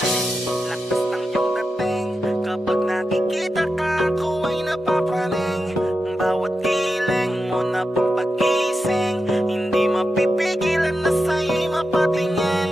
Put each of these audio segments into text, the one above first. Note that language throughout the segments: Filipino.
Lakas ng iyong dating. Kapag nakikita ka Ako ay napapraning. Bawat giling mo na pampagising Hindi mapipigilan na sa'yo'y mapatingin.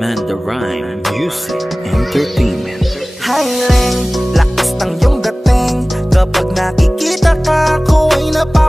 Man the Rhyme Music Entertainment. Highling,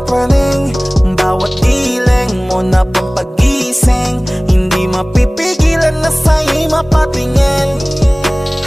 ay napapraning Bawat giling mo na pampagising Hindi mapipigilan na sa'yo'y mapatingin.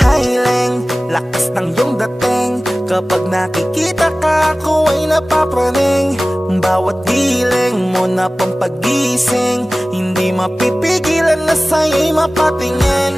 Highling, lakas ng iyong dating. Kapag nakikita ka, ako ay napapraning. Bawat giling mo na pampagising Hindi mapipigilan na sa'yo'y mapatingin.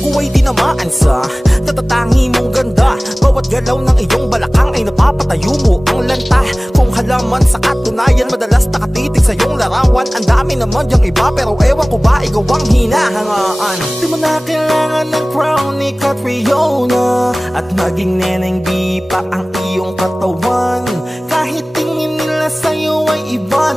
Ako ay dinamaan sa Natatangi mong ganda. Bawat galaw ng iyong balakang Ay napapatayo mo ang lanta. Kung halaman sa katunayan Madalas nakatitig sa iyong larawan. Ang dami naman yung iba Pero ewan ko ba ikaw ang hinahangaan. Di mo na kailangan ng crown ni Catriona. At maging neneng di pa ang iyong katawan. Kahit tingin nila sa'yo ay iba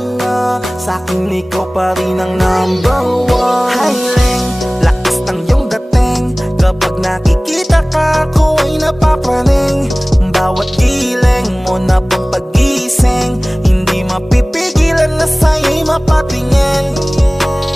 na. Sa'kin ikaw pa rin ang number one. Highling, Kapag nakikita ka, ako ay napapraning Bawat giling mo na pampagising Hindi mapipigilan na sa'yo'y mapatingin.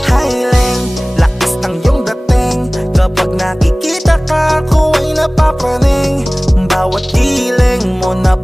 Highling, lakas ng iyong dating. Kapag nakikita ka, ako ay napapraning Bawat giling mo na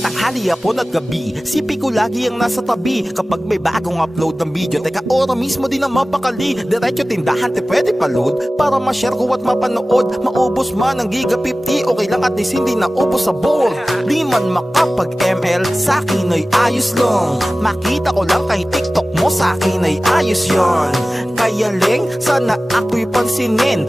tanghali, hapon at gabi Sipi ko lagi ang nasa tabi. Kapag may bagong upload ng video Teka, ora mismo din ang mapakali. Diretso tindahan, te pwede pa-load? Para ma-share ko at mapanood Maubos man ang giga 50 Okay lang at least hindi naubos sa board. Di man makapag-ML Sa akin ay ayos lang. Makita ko lang kay TikTok mo Sa akin ay ayos yon Kaya leng, sana ako'y pansinin.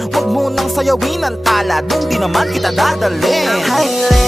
Huwag mo nang sayawin ang tala Doon di naman kita dadalhin. Hi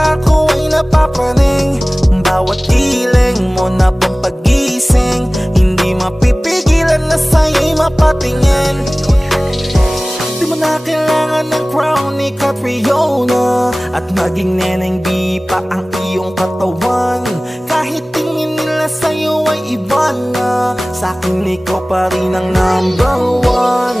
na kailangan ng crown ni Catriona At maging neneng di pa ang iyong katawan. Kahit tingin nila sa'yo ay iba na Sa'kin ikaw pa rin ang number one.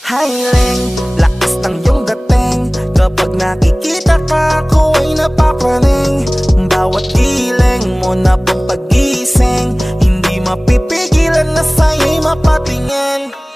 Highling, lakas ng iyong dating. Kapag nakikita ka, ako ay napapraning Bawat giling mo na pampagising Hindi mapipigilan na sa'yo'y mapatingin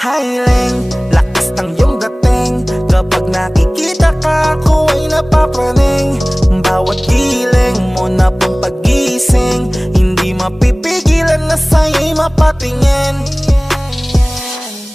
Highling, lakas ng iyong dating. Kapag nakikita ka, ako ay napapraning Bawat giling mo na pampagising Hindi mapipigilan na sa'yo'y mapatingin.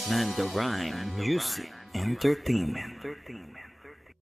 Man the Rhyme Music Entertainment